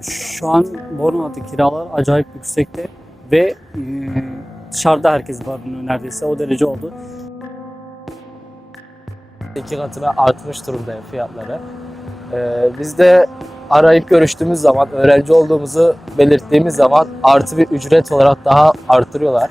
Şu an Bornova'da kiralar acayip yüksekte ve e, dışarıda herkes barınıyor neredeyse o derece oldu. İki katına artmış durumda ev fiyatları. Ee, biz de arayıp görüştüğümüz zaman, öğrenci olduğumuzu belirttiğimiz zaman artı bir ücret olarak daha artırıyorlar.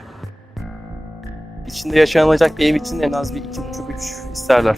İçinde yaşanılacak bir ev için en az bir iki buçuk üç isterler.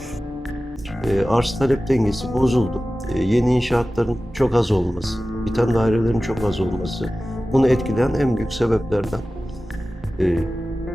E, arz talep dengesi bozuldu. E, yeni inşaatların çok az olması, biten dairelerin çok az olması bunu etkileyen en büyük sebeplerden. E,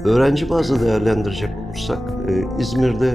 öğrenci bazlı değerlendirecek olursak e, İzmir'de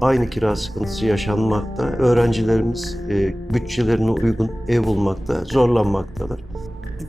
aynı kira sıkıntısı yaşanmakta. Öğrencilerimiz e, bütçelerine uygun ev bulmakta zorlanmaktalar.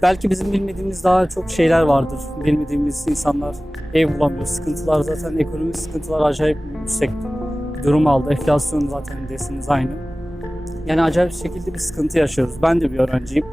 Belki bizim bilmediğimiz daha çok şeyler vardır. Bilmediğimiz insanlar ev bulamıyor. Sıkıntılar zaten ekonomik sıkıntılar acayip yüksek durum aldı. Enflasyon zaten desiniz aynı. Yani acayip bir şekilde bir sıkıntı yaşıyoruz. Ben de bir öğrenciyim.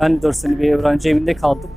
Ben de 4 sene bir öğrenci evinde kaldım.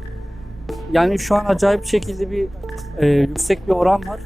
Yani şu an acayip bir şekilde bir e, yüksek bir oran var.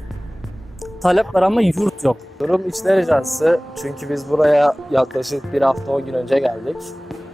Talep var ama yurt yok. Durum içler acısı çünkü biz buraya yaklaşık bir hafta 10 gün önce geldik.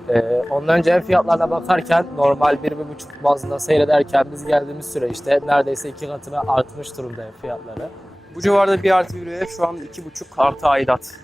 Ee, ondan önce ev fiyatlarına bakarken normal 1-1,5 bazında seyrederken biz geldiğimiz süreçte neredeyse iki katına artmış durumda ev fiyatları. Bu civarda bir artı bir ev şu an iki buçuk artı aidat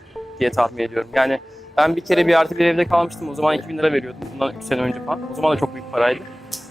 diye tahmin ediyorum. Yani ben bir kere bir artı bir evde kalmıştım. O zaman 2000 lira veriyordum. Bundan 3 sene önce falan. O zaman da çok büyük paraydı.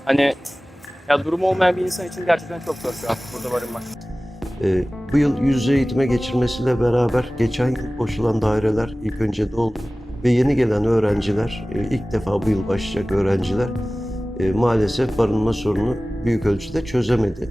Hani ya durumu olmayan bir insan için gerçekten çok zor şu an burada barınmak. E, bu yıl yüz yüze eğitime geçirmesiyle beraber geçen yıl boşalan daireler ilk önce doldu ve yeni gelen öğrenciler, e, ilk defa bu yıl başlayacak öğrenciler e, maalesef barınma sorunu büyük ölçüde çözemedi.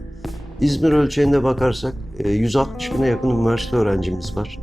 İzmir ölçeğinde bakarsak e, 160 bine yakın üniversite öğrencimiz var.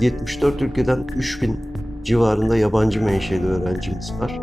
74 ülkeden 3000 civarında yabancı menşeli öğrencimiz var.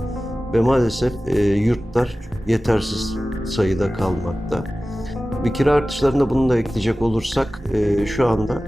Ve maalesef e, yurtlar yetersiz sayıda kalmakta. Bir kira artışlarında bunu da ekleyecek olursak e, şu anda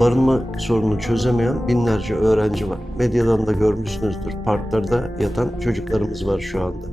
barınma sorununu çözemeyen binlerce öğrenci var. Medyadan da görmüşsünüzdür. Parklarda yatan çocuklarımız var şu anda.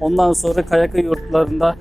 Ondan sonra Kayaka yurtlarında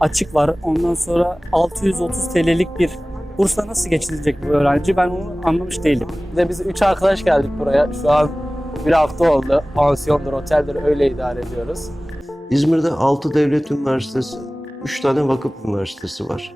açık var. Ondan sonra 630 TL'lik bir bursla nasıl geçilecek bu öğrenci? Ben onu anlamış değilim. De biz 3 arkadaş geldik buraya. Şu an bir hafta oldu. Pansiyondur, oteldir öyle idare ediyoruz. İzmir'de 6 devlet üniversitesi, 3 tane vakıf üniversitesi var.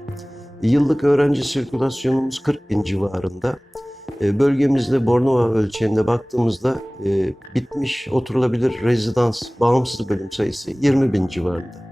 Yıllık öğrenci sirkülasyonumuz 40 bin civarında. E, Bölgemizde Bornova ölçeğinde baktığımızda e, bitmiş oturulabilir rezidans bağımsız bölüm sayısı 20 bin civarında.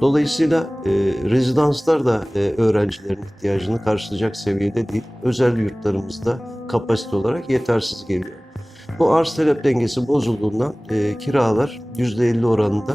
Dolayısıyla e, rezidanslar da e, öğrencilerin ihtiyacını karşılayacak seviyede değil. Özel yurtlarımızda kapasite olarak yetersiz geliyor. Bu arz talep dengesi bozulduğundan e, kiralar %50 oranında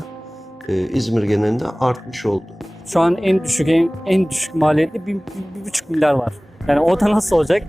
e, İzmir genelinde artmış oldu. Şu an en düşük en, en düşük maliyetli bir, bir, bir buçuk milyar var. Yani o da nasıl olacak?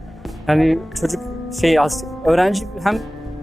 Yani çocuk şey as- öğrenci hem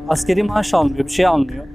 askeri maaş almıyor, bir şey almıyor.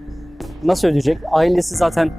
Nasıl ödeyecek? Ailesi zaten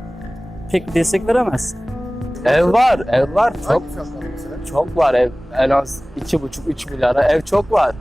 pek destek veremez. Ev var, ev var. Çok çok var ev. En az 2,5-3 milyara ev çok var.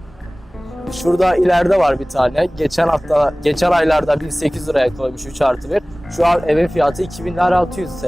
Şurada ileride var bir tane. Geçen hafta, geçen aylarda 1800 liraya koymuş 3 artı 1. Şu an evin fiyatı 2000 lira 600 TL.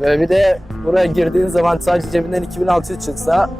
Ve bir de buraya girdiğin zaman sadece cebinden 2600 çıksa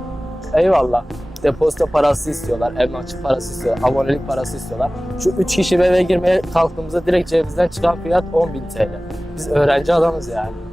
eyvallah. Depozito parası istiyorlar, emlakçı parası istiyorlar, abonelik parası istiyorlar. Şu 3 kişi eve girmeye kalktığımızda direkt cebimizden çıkan fiyat 10.000 TL. Biz öğrenci adamız yani.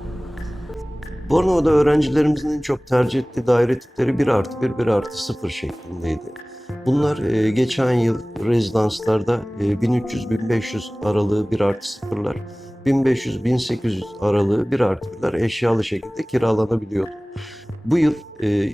Bornova'da öğrencilerimizin en çok tercih ettiği daire tipleri 1 artı 1, 1 artı 0 şeklindeydi. Bunlar e, geçen yıl rezidanslarda e, 1300-1500 aralığı 1 artı 0'lar, 1500-1800 aralığı 1 artı 1'ler eşyalı şekilde kiralanabiliyordu. Bu yıl e,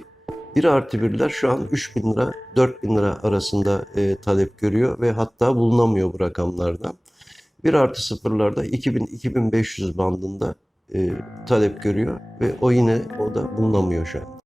1 artı 1'ler şu an 3000 lira, 4000 lira arasında e, talep görüyor ve hatta bulunamıyor bu rakamlardan. 1 artı 0'larda 2000-2500 bandında e, talep görüyor ve o yine o da bulunamıyor şu anda.